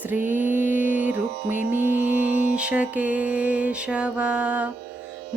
श्रीरुक्मिणीशकेशव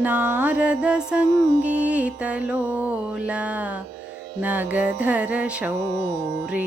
नारदसङ्गीतलोलानगधरशौरि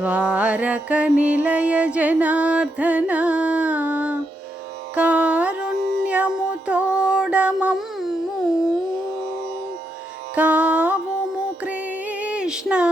नगधरशौरी जनार्दना कारुण्यमुतोडमू कावुमु कृष्णा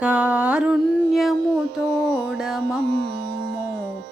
కారుణ్యము తోడమమ్ము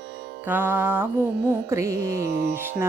కావుము కృష్ణ.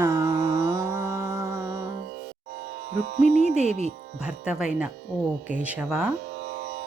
రుక్మిణీదేవి భర్తవైన ఓ కేశవ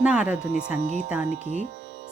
నారదుని సంగీతానికి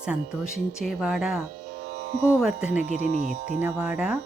సంతోషించేవాడా? గోవర్ధనగిరిని ఎత్తినవాడా?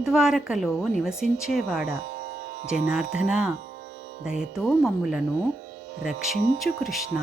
ద్వారకలో నివసించేవాడా? జనార్దన దయతో మమ్ములను రక్షించు కృష్ణ.